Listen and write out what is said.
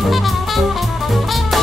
Música